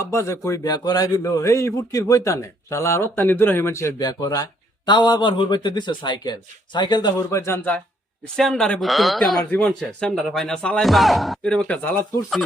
আব্বা যে কই বিয়া করাই দিল এই ফুটকির বইতানে শালা আর অত্যানি দূরে মানুষের বিয়া করায়। তাও আবার হুরবাইতে দিছে সাইকেল। সাইকেল দা হুরবাই জান যায়। স্যামডারে বুঝতে বুঝতে আমার জীবন শেষ। স্যামডারে ফাইনা চালাইবা এরকম একটা জ্বালাত করছি।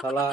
শালা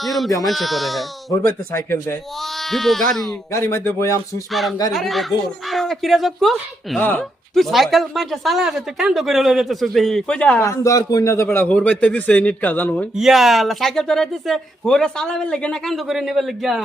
কিরম বিয়া মানুষে করে হ্যাঁ হুরবাইতে সাইকেল দেয়। দিব গাড়ি গাড়ি মধ্যে বয়াম সুইচ মারাম গাড়ি দিব দৌড়। কিরে জক্কু? হ্যাঁ। তুই সাইকেল মাঝে চালা তুই কান্দ করে লয়ে যেতে সুদেহি কই যা? কান্দ আর কইনা তো বেড়া হুরবাইতে দিছে নিটকা জানো? ইয়ালা সাইকেল তোরা দিছে ঘোরে চালাবে লাগে না কান্দ করে নেবে লাগিয়া?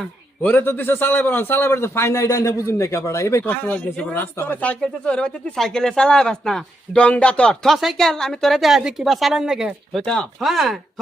ওরে তো দিছে চালাইবার চালাইবার তো ফাইন আইডা না বুঝুন না কেবাড়া এবার কষ্ট লাগতেছে রাস্তা তোর সাইকেল তো তোর হইতে তুই সাইকেলে চালাবাস না ডংডা তোর। থ সাইকেল আমি তোরে দেখা দেখি কিবা চালান লাগে। হইতাম। হ্যাঁ থ।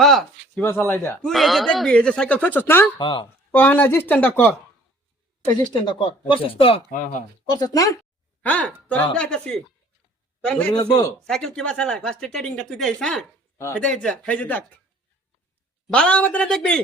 কিবা চালাই দিয়া। তুই এই যে দেখবি এই যে সাইকেল খুঁজছস না? হ্যাঁ। ওহানা জিস্টেন্ডা কর। এই জিস্টেন্ডা কর। করছস তো? হ্যাঁ হ্যাঁ। করছস না? হ্যাঁ তোরা হ্যাঁ। দেখাছি তোরা ধরে সাইকেল কিবা চালায় ফার্স্ট ট্রেডিংটা তুই দেখিস হ্যাঁ। দেখ যা এই যে দেখ। বালা আমাদের দেখবি?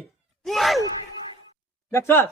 দেখছস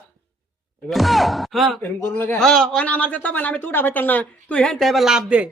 হ্যাঁ। এরকম করুন লাগে। হ্যাঁ ওনা আমার যে তখন আমি তুই উঠা পাইতাম না। তুই হেন এবার লাভ দে।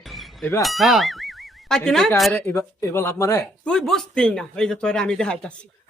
এবার? হ্যাঁ। এবার লাভ তোরে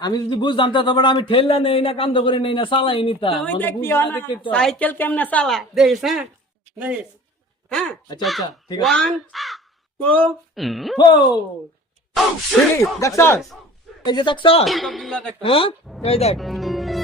আমি যদি বুঝতাম তো তারপরে আমি ঠেললে নেই না কান্দ করে নেই না চালাই নিতাম। মানে তো। সাইকেল কেমনে চালা? দেখিস হ্যাঁ? দেখিস। হ্যাঁ? আচ্ছা আচ্ছা ঠিক আছে। ওয়ান টু হো থ্রি দেখছস এই যে দেখছস হ্যাঁ? এই দেখ।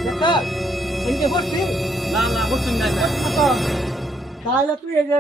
দেখছস এই যে বসছি না না বুঝছেন না না। তাহলে তুই এই যে?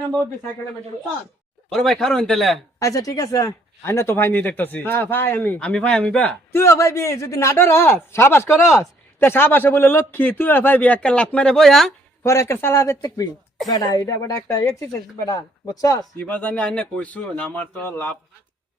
ওরে ভাই খারো তেলে আচ্ছা ঠিক আছে। আইনা তো ভাই নিয়ে দেখতাছি। হ্যাঁ ভাই আমি। আমি ভাই আমি বা। তুইও যদি না ডরস সাবাস করস। তা সাবাসে বলে লক্ষ্মী তুইও ভাইবি একটা লাফ মেরে বইয়া পরে একটা সালা দেখবি বেটা এটা বেটা একটা এক্সারসাইজ বেটা বুঝছস? কিবা জানি আইনা কইছু আমার তো লাভ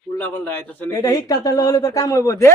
উল্লা পাল্লা আইতাছে নাকি? এটা হিট কাটালে হলে তোর কাম হইব দে।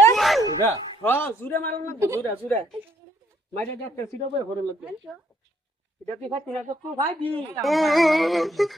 বুঝা? হ্যাঁ জুরে মারল না জুরে জুরে মাইরে দেখতে সিধা বই করে লাগবে। এটা তুই খাচ্ছিস না তো খুব ভাইবি।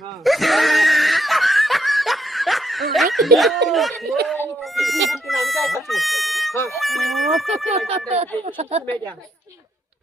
হ্যাঁ।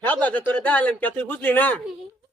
তোরে দেখালাম কে তুই বুঝলি না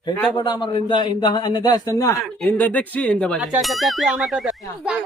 এটা বড় আমার ইন্দা ইন্দা আইনা দেখছেন না ইন্দা দেখছি ইন্দা বাজে আচ্ছা আচ্ছা তুই আমারটা দেখ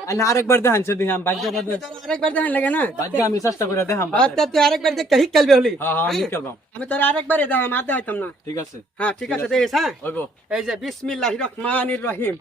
আইনা আরেকবার দেখান সে দেখাম বাজ্যা বাদে আরেকবার দেখান লাগে না বাজ্যা আমি চেষ্টা করে দেখাম আচ্ছা তুই আরেকবার দেখতে হিট খেলবি হলি হ্যাঁ হ্যাঁ নিকালবাম আমি তোর আরেকবারে দেখাম আর দেখাইতাম না ঠিক আছে হ্যাঁ ঠিক আছে দেখিস হ্যাঁ হইব এই যে বিসমিল্লাহির রহমানির রহিম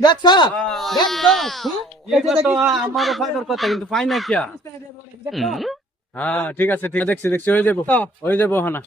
দেখছ দেখছ এই যে তো দেখিস? আমার ফাইদার কথা কিন্তু কিয়া দেখছ? হ্যাঁ ঠিক আছে ঠিক আছে দেখছি দেখছি হয়ে যাব। হয়ে যাব হানা?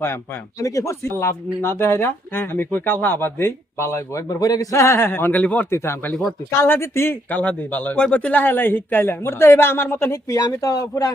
পায়াম পায়াম। আমি কি করছি লাভ না দেয় হ্যাঁ। আমি কই কালহা আবার দেই বালাইবো। একবার পড়ে গেছি। হ্যাঁ, হ্যাঁ। অন খালি পড়তে থাম খালি পড়তে। থাম। দিতি? কালহা দেই বালাই কইব তুই লাহে লাহে শিখাইলা মোর তো এবার আমার মতন শিখবি। আমি তো পুরা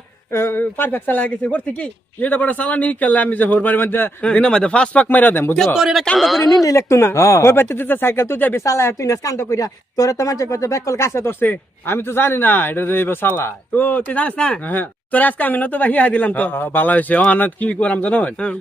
পারফেক্ট চালা গেছি। করছি কি? এটা বড় চালানি কালে আমি যে হোরবাড়ির মধ্যে দিনের মধ্যে ফাস্ট পাক মাইরা দেম বুঝছ? তোর এটা কান্দ করে নিলি লাগতো না। হ্যাঁ। ওর বাড়িতে দিতে সাইকেল তুই যাবি চালা তুই না কান্দ করিয়া তোর তো মানুষ কত বেকল গাছে ধরছে। আমি তো জানি না এটা যে চালায়। তো তুই জানিস না? হ্যাঁ। তোর আজকে আমি নতুবা হিয়া দিলাম তো। হ্যাঁ, ভালো হয়েছে অনাথ কি করাম জানো? হ্যাঁ।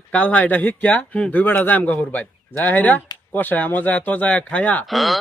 এটা শিক্ষা। দুই বেড়া যাই আমগা হোরবাই যাই হাইরা কষায় আমো যায় তো যায় খায়া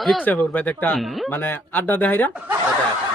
ঠিকছে হোরবাই একটা মানে আড্ডা দেহাইরা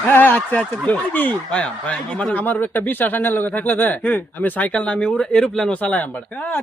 হ্যাঁ আচ্ছা আচ্ছা তুই পারবি। পায়াম পায়াম। আমার আমার একটা বিশ্বাস আনার লগে থাকলে দে আমি সাইকেল না আমি এরোপ্লেনও চালাই আমার হ্যাঁ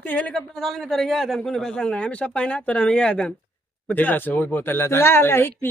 তোর ইয়া দাম কোনো নাই। আমি সব পাই না তোর আমি ইয়া দাম। ঠিক আছে ওই বোতলে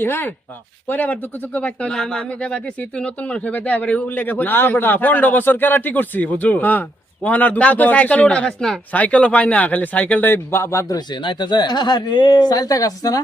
হ্যাঁ? হ্যাঁ। পরে আবার দুঃখ চুক্ষ পাইতে হলে আমি- দেবা দিছি তুই নতুন মানুষ হবে দেবা উল্লেখে না বছর কেরাটি করছি বুঝু হ্যাঁ। ওহানার দুঃখ তো সাইকেল কিছুই উড়া না। সাইকেলও পাই না খালি সাইকেলটাই বাদ রয়েছে নাই তো যায়? আরে। সাইলটা গাছ না?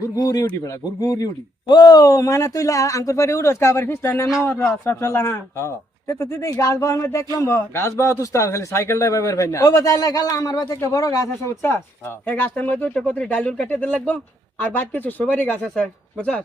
গুরগুরি উঠি বেড়া গুরগুরি উঠি ও মানে তুই আঙ্কুর পারে উড়োস কাবার ফিসটা না সব চলা হ্যাঁ। গাছ বাগান দেখলাম গাছ খালি সাইকেলটাই ভাই না। ও আমার বাচ্চা একটা বড় গাছ আছে হ্যাঁ। এই গাছটার মধ্যে একটা কতরি দিলে লাগবো? আর বাদ কিছু সুপারি গাছ আছে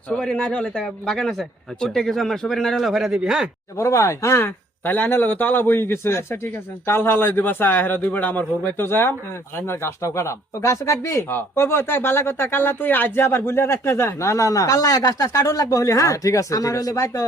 সুপারি নারিয়াল এটা বাগান আছে। আচ্ছা। কিছু আমার সুপারি নারিয়াল ভরা দিবি হ্যাঁ? বড় ভাই। হ্যাঁ। তাইলে আইনের লগে তালা বই গেছে। আচ্ছা ঠিক আছে। কাল হালাই দিবা চা হেরা দুই বেড়া আমার ঘর বাইতে যাম। হ্যাঁ। আইনার গাছটাও কাটাম। ও কাটবি? হ্যাঁ। কইব তাই বালা কথা কাল্লা তুই আজ আবার ভুলে রাখ না যা না না না। কাল্লা গাছ টাছ কাটুন লাগবে হলে হ্যাঁ? হ্যাঁ, ঠিক আছে, আমার হলে ভাই তো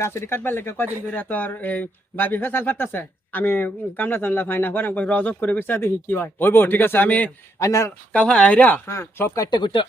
গাছের কাটবার লেগে কদিন ধরে তোর এই বাবি ফেসাল ফাটতেছে। আমি কামলা চামলা ফাইনা পরে আমি রজব করে বিচার দেখি কি হয়? ওইব ঠিক আছে আমি আইনার কাল হা আইরা হ্যাঁ। সব কাটতে কুটতে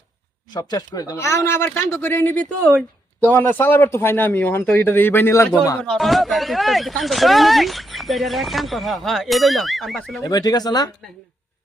সব শেষ করে দেবো। আও না আবার কান্ত করে নিবি তুই। তো মানে চালাবার তো ফাইনা আমি ওখান তো এটা এই বাইনি লাগবো না হ্যাঁ হ্যাঁ এবার ঠিক আছে না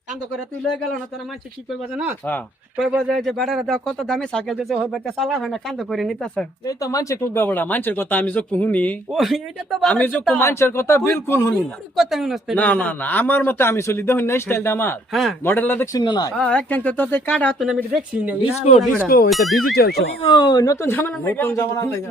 কান্দ করে তুই লয়ে গেল না তোরা মানুষ কি করব জানো? হ্যাঁ। কইবো যে যে বেড়ারা দাও কত দামি সাইকেল দিতে ওর বাড়িতে চালা হয় না কান্দ করে নিতেছে। এই তো মানুষে টুকবা বড়া মানুষের কথা আমি শুনি ও এটা তো আমি। যখন মানুষের কথা বিলকুল শুনি না। কথা শুনস তো না না না আমার মতে আমি চলি দেখুন না স্টাইলটা আমার। হ্যাঁ। মডেলটা দেখছি না নাই? হ্যাঁ তো তোর কাটা হতো না আমি দেখছি না। ডিস্কো ডিস্কো এটা ডিজিটাল ও নতুন জামানা নতুন জামানা থেকে।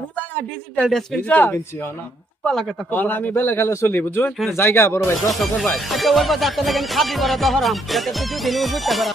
ডিজিটাল ডেসপিন ডিজিটাল না? পালা কথা কারণ আমি বেলা খেলে চলি বুঝুন? জায়গা বড় ভাই দশ কর ভাই। আচ্ছা ওর বাজার তো লাগেন খাদি করা তো হরাম। যাতে তুই দুদিন বুঝতে পারা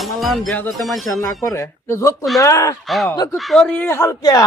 আমার লান বিয়া যাতে মানুষ না করে। যোগ্য না? হ্যাঁ। যোগ্য তোরই হালকা।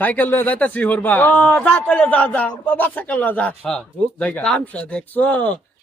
সাইকেল লয়ে যাইতাছি হরবা ও যা তাহলে যা যা। বাবা সাইকেল না যা। হ্যাঁ জায়গা। কামসা দেখছ?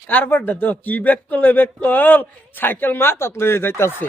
কারবারটা তো কি ব্যাক করলে ব্যাক কল। সাইকেল মাথাত লয়ে যাইতাছে।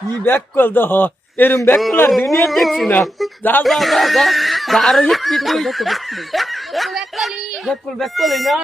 কি ব্যাক কল দেহ? এরম ব্যাক কল আর দুনিয়া দেখছি না। যা যা যা যা। আরও hit back call back call না